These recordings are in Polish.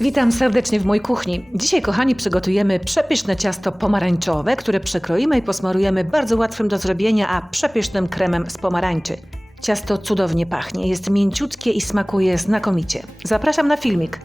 Witam serdecznie w mojej kuchni. Dzisiaj, kochani, przygotujemy przepyszne ciasto pomarańczowe, które przekroimy i posmarujemy bardzo łatwym do zrobienia, a przepysznym kremem z pomarańczy. Ciasto cudownie pachnie, jest mięciutkie i smakuje znakomicie. Zapraszam na filmik.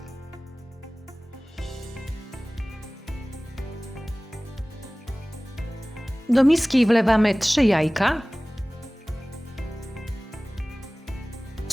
Do miski wlewamy 3 jajka.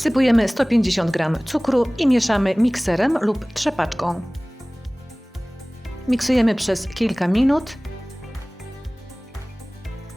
Wsypujemy 150 g cukru i mieszamy mikserem lub trzepaczką. Miksujemy przez kilka minut.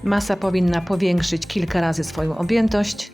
Masa powinna powiększyć kilka razy swoją objętość.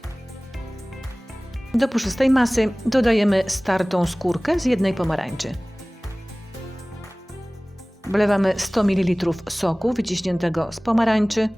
Do puszystej masy dodajemy startą skórkę z jednej pomarańczy. Wlewamy 100 ml soku wyciśniętego z pomarańczy.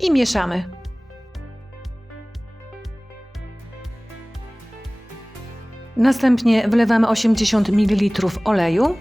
I mieszamy. Następnie wlewamy 80 ml oleju.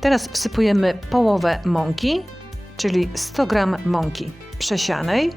Teraz wsypujemy połowę mąki, czyli 100 g mąki przesianej.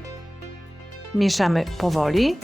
Mieszamy powoli,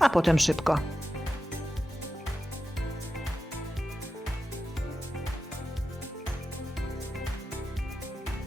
a potem szybko.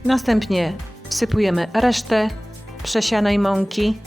Następnie wsypujemy resztę przesianej mąki.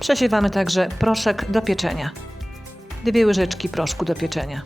Przesiewamy także proszek do pieczenia. Dwie łyżeczki proszku do pieczenia.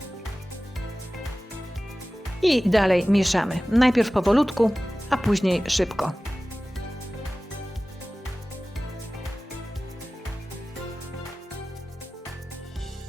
I dalej mieszamy. Najpierw powolutku, a później szybko.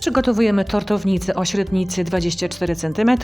Przygotowujemy tortownicę o średnicy 24 cm,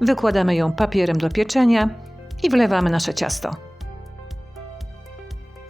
wykładamy ją papierem do pieczenia i wlewamy nasze ciasto.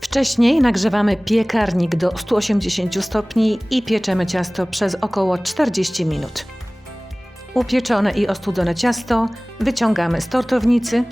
Wcześniej nagrzewamy piekarnik do 180 stopni i pieczemy ciasto przez około 40 minut. Upieczone i ostudzone ciasto wyciągamy z tortownicy.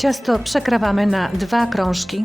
Ciasto przekrawamy na dwa krążki.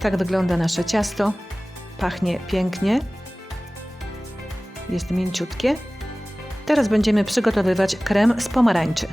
Tak wygląda nasze ciasto. Pachnie pięknie. Jest mięciutkie. Teraz będziemy przygotowywać krem z pomarańczy.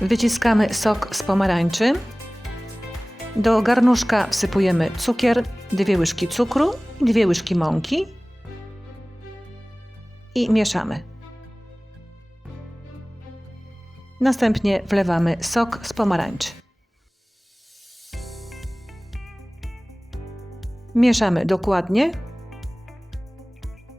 Wyciskamy sok z pomarańczy. Do garnuszka wsypujemy cukier, dwie łyżki cukru i dwie łyżki mąki i mieszamy. Następnie wlewamy sok z pomarańczy. Mieszamy dokładnie.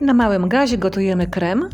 Na małym gazie gotujemy krem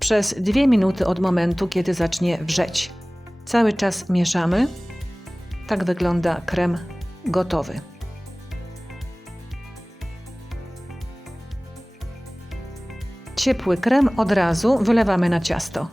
przez 2 minuty od momentu, kiedy zacznie wrzeć. Cały czas mieszamy. Tak wygląda krem gotowy. Ciepły krem od razu wylewamy na ciasto.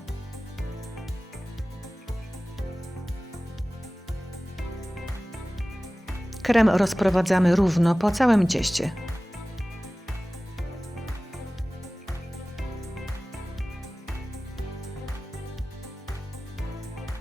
Krem rozprowadzamy równo po całym cieście.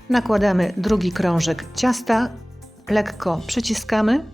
Nakładamy drugi krążek ciasta, lekko przyciskamy.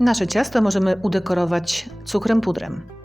Nasze ciasto możemy udekorować cukrem pudrem.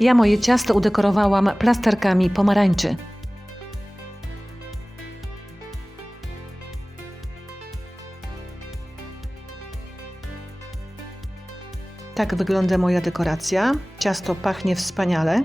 Ja moje ciasto udekorowałam plasterkami pomarańczy. Tak wygląda moja dekoracja. Ciasto pachnie wspaniale.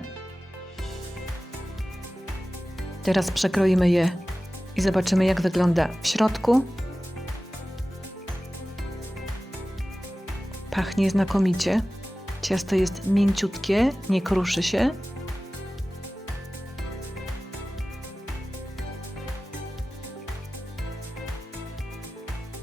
Teraz przekroimy je i zobaczymy, jak wygląda w środku. Pachnie znakomicie. Ciasto jest mięciutkie, nie kruszy się.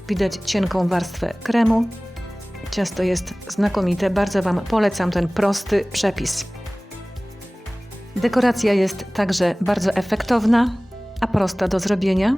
Widać cienką warstwę kremu. Ciasto jest znakomite, bardzo Wam polecam ten prosty przepis. Dekoracja jest także bardzo efektowna, a prosta do zrobienia.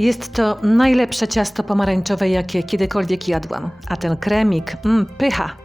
Jest to najlepsze ciasto pomarańczowe, jakie kiedykolwiek jadłam, a ten kremik, mm, pycha.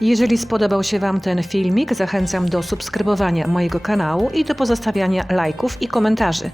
Jeżeli spodobał się Wam ten filmik, zachęcam do subskrybowania mojego kanału i do pozostawiania lajków i komentarzy.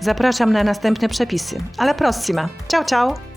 Zapraszam na następne przepisy. Ale prossima. Ciao, ciao!